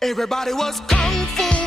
Everybody was kung fu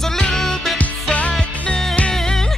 was a little bit frightening,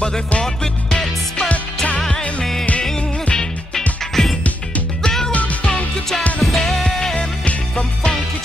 but they fought with expert timing. Were funky Chinamen from funky